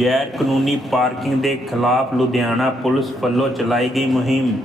ਗੈਰ ਕਾਨੂੰਨੀ ਪਾਰਕਿੰਗ ਦੇ ਖਿਲਾਫ ਲੁਧਿਆਣਾ ਪੁਲਿਸ ਵੱਲੋਂ ਚਲਾਈ ਗਈ ਮੁਹਿੰਮ।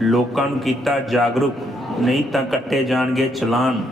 ਲੋਕਾਂ ਨੂੰ ਕੀਤਾ ਜਾਗਰੂਕ, ਨਹੀਂ ਤਾਂ ਕੱਟੇ ਜਾਣਗੇ ਚਲਾਨ।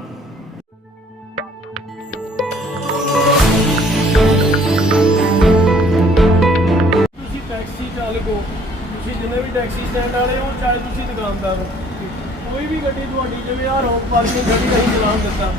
ਤੁਸੀਂ ਟੈਕਸੀ ਚਾਲਕ ਹੋ। ਤੁਸੀਂ ਜਿੰਨੇ ਵੀ ਟੈਕਸੀ ਸਟੈਂਡ ਵਾਲੇ ਹੋ, ਚਾਹੇ ਤੁਸੀਂ ਦੁਕਾਨਦਾਰ ਹੋ। ਕੋਈ ਵੀ ਗੱਡੀ ਤੁਹਾਡੀ, ਜਿਵੇਂ ਆ ਰੌਂਗ ਪਾਰਕਿੰਗ ਗੱਡੀ ਨਹੀਂ ਚਲਾਉਣ ਦਿੱਤਾ।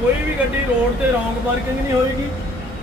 ਕੋਈ ਵੀ ਗੱਡੀ ਰੋਡ ਤੇ ਰੌਂਗ ਪਾਰਕਿੰਗ ਨਹੀਂ ਹੋਏਗੀ।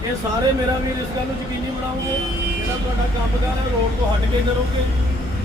ਇਹ ਸਾਰੇ ਮੇਰਾ ਵੀਰ ਇਸ ਗੱਲ ਨੂੰ ਯਕੀਨੀ ਬਣਾਉਂਗੇ ਜਿਹੜਾ ਤੁਹਾਡਾ ਕੰਮਕਾਰ ਹੈ, ਰੋਡ ਤੋਂ ਹਟ ਕੇ ਕਰੋਗੇ।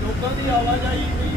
ਲੋਕਾਂ ਦੀ ਆਵਾਜਾਈ ਦੀ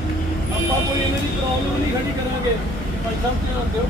ਆਪਾਂ ਕੋਈ ਐਵੇਂ ਦੀ ਪ੍ਰੋਬਲਮ ਨਹੀਂ ਖੜੀ ਕਰਾਂਗੇ। ਭਾਈ ਸਾਹਿਬ, ਧਿਆਨ ਦਿਓ।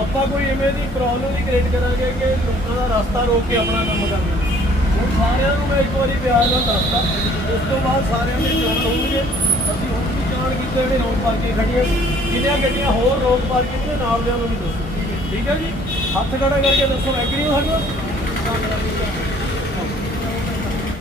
ਆਪਾਂ ਕੋਈ ਐਵੇਂ ਦੀ ਪ੍ਰੋਬਲਮ ਨਹੀਂ ਕ੍ਰੀਏਟ ਕਰਾਂਗੇ ਕਿ ਲੋਕਾਂ ਦਾ ਰਸਤਾ ਰੋਕ ਕੇ ਆਪਣਾ ਕੰਮ ਕਰਨਾ। ਹੁਣ ਸਾਰਿਆਂ ਨੂੰ ਮੈਂ ਇੱਕ ਵਾਰੀ ਪਿਆਰ ਨਾਲ ਦੱਸਦਾ ਉਸ ਤੋਂ ਬਾਅਦ ਸਾਰਿਆਂ ਦੇ ਚੋਣ ਹੋਣਗੇ। ਅਸੀਂ ਹੁਣ ਵੀ ਜਾਣ ਕੀਤੇ ਜਿਹੜੇ ਰੋਡ ਪਾਰਕਿੰਗ ਖੜੀਆਂ ਕਿੰਨੀਆਂ ਗੱਡੀਆਂ ਹੋਰ ਰੋਡ ਪਾਰਕਿੰਗ ਦੇ ਨਾਲ ਦਿਆਂ ਨੂੰ ਵੀ ਦੱਸੋ। ਠੀਕ ਹੈ ਜੀ? ਹੱਥ ਖੜਾ ਕਰਕੇ ਦੱਸੋ ਐਗਰੀ ਹੋ ਸਾਡੇ on it every day.